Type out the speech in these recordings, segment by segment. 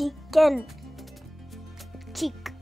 chicken. Chick.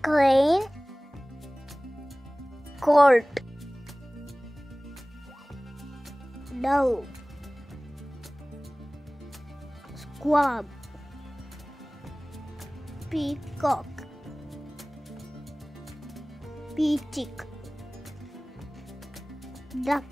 Crane colt. Dove squab. Peacock. Peachick. Duck.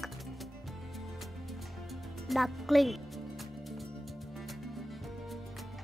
Duckling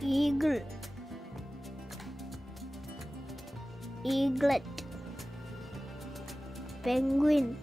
eagle. Eaglet. Penguin.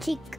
Chick.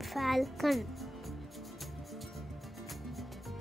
Falcon.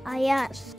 Eyas.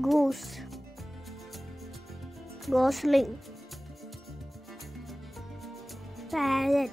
Goose. Gosling. Parrot.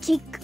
Chick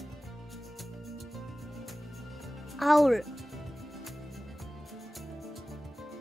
owl.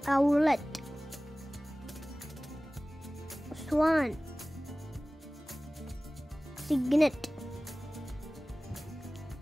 Owlet. Swan. Cygnet.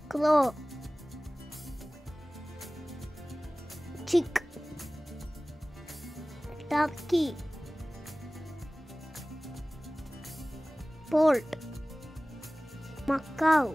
Crow chick. Turkey. Poult macaw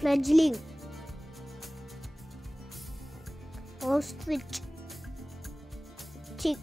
fledgling ostrich. Chick